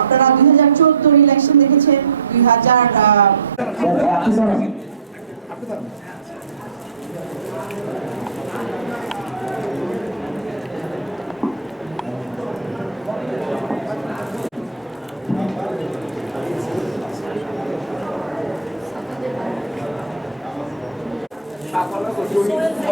আপনারা দুই হাজার চোদ্দোর ইলেকশন দেখেছেন দুই হাজার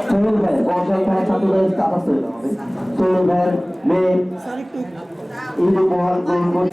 সোহেল ভাই বর্ষা এখানে ছাত্রদের স্টাফ আছে। সোহেল ভাইয়ের মেয়ে, ইন্দু মোহন গোলমোহন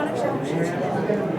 অনেক সমস্যা